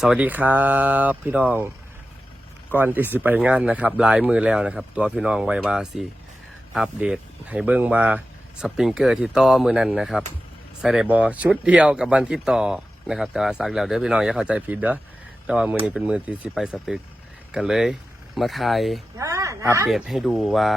สวัสดีครับ พี่น้องก่อนที่สิไปงานนะครับหลายมือแล้วนะครับ ตัวพี่น้องไวบาสีอัปเดตให้เบิ้งว่าสปริงเกอร์ที่ต่อมือนั้นนะครับใส่ได้บอชุดเดียวกับบันที่ต่อนะครับ แต่ว่าสักแล้วเด้อพี่น้องอย่าเข้าใจผิดเด้อแต่ว่ามือนี้เป็นมือที่สิไปสตึกกันเลย มาถ่ายอัปเดตให้ดูว่า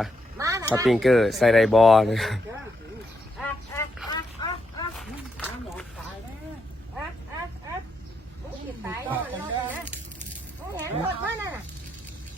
สปริงเกอร์ใส่ได้บอนะครับ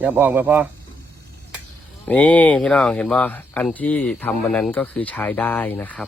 ยับออกมาพ่อ นี่พี่น้องเห็นป่ะอันที่ทำวันนั้นก็คือใช้ได้นะครับ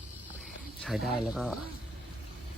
ใช้ได้แล้วก็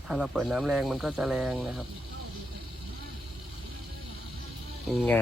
ถ้าเราเปิดน้ำแรงมันก็จะแรงนะครับนี่ไง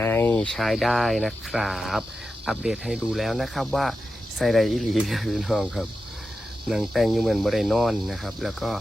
ใช้ได้นะครับ อัปเดตให้ดูแล้วนะครับว่าไซไดอิลีพี่น้องครับหนังแปลงอยู่เหมือนบรนอนนะครับ แล้วก็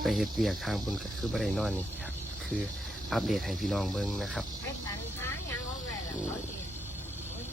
ไปเฮ็ดเบียกทางบนก็คือบรนอนนี่ครับคือ อัปเดตให้พี่น้องเบิ้งนะครับ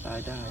ได้ได้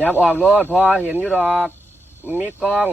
ยับออกรถพอเห็นอยู่ดอก มีกล้อง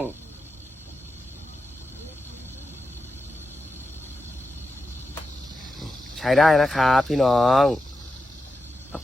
ใช้ได้นะครับพี่น้อง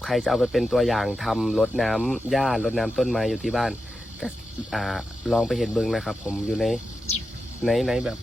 ใครจะเอาไปเป็นตัวอย่างทำรดน้ำหญ้ารดน้ำต้นไม้อยู่ที่บ้านก็อ่าลองไปเห็นเบิ้งนะครับ ผมอยู่ใน ในในแบบ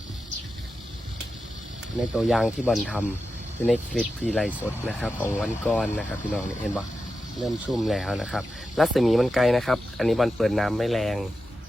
ในตัวอย่างที่บอลทำอยู่ในคลิปพีไลฟ์สดนะครับ ของวันก่อนนะครับ พี่น้องเนี่ยเห็นปะเริ่มชุ่มแล้วนะครับ รัศมีมันไกลนะครับ อันนี้บอลเปิดน้ำไม่แรง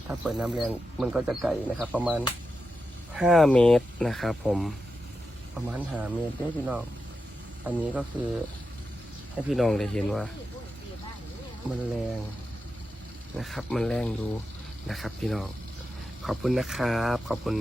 ถ้าเปิดน้ำแรงมันก็จะไกลนะครับ ประมาณห้าเมตรนะครับผมประมาณห้าเมตรเด้พี่น้อง อันนี้ก็คือให้พี่น้องได้เห็นว่า มันแรงนะครับ มันแรงดูนะครับ พี่น้อง ขอบคุณนะครับ ขอบคุณ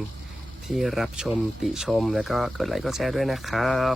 ที่รับชมติชมแล้วก็กดไลค์ก็แชร์ด้วยนะครับ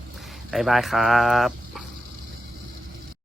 บ๊ายบายครับ